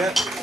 Yeah.